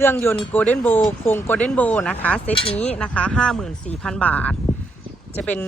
เครื่องยนต์ Golden Bow โครง Golden Bow นะคะเซตนี้นะคะ54,000 บาท จะเป็น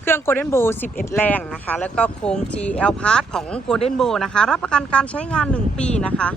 เครื่อง Golden Bow 11 แรงนะคะ แล้วก็โครง GL Part ของ Golden Bow นะคะ รับประกันการใช้งาน 1 ปีนะคะ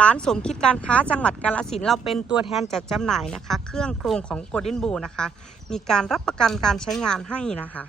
ร้านสมคิดการค้าจังหวัดกาฬสินเราเป็นตัวแทนจัดจำหน่ายนะคะ เครื่องโครงของ Golden Bow นะคะ มีการรับประกันการใช้งานให้นะคะ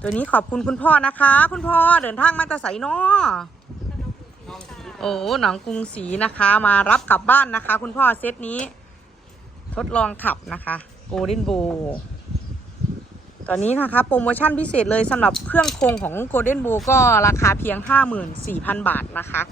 ตัวนี้ขอบคุณคุณพ่อนะคะ คุณพ่อเดินทางมาตะไสเนาะ โอ้หนองกรุงศรีนะคะ มารับกลับบ้านนะคะ คุณพ่อเซตนี้ ทดลองขับนะคะโกลเด้นโบตอนนี้นะคะ โปรโมชั่นพิเศษเลยสำหรับเครื่องโครงของ Golden Bow ก็ราคาเพียง 54,000 บาทนะคะ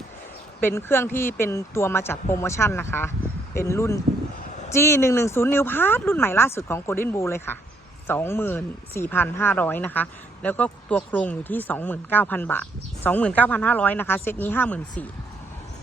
เป็นเครื่องที่เป็นตัวมาจัดโปรโมชั่นนะคะ เป็นรุ่น G 1 1 0 New Part รุ่นใหม่ล่าสุดของ Golden Bow เลยค่ะ 24,500 นะคะ แล้วก็ตัวโครงอยู่ที่ 29,000 บาท 29,500 นะคะ เซตนี้ 54,000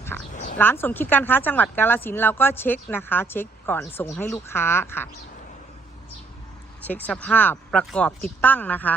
ค่ะ ร้านสมคิดการค้าจังหวัดกาลสินเราก็เช็คนะคะ เช็คก่อนส่งให้ลูกค้าค่ะ เช็คสภาพประกอบติดตั้งนะคะ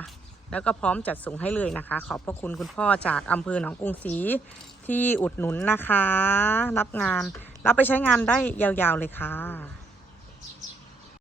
แล้วก็พร้อมจัดส่งให้เลยนะคะ ขอบพระคุณคุณพ่อจากอำเภอหนองกรุงศรีที่อุดหนุนนะคะ รับงานรับไปใช้งานได้ยาวๆเลยค่ะ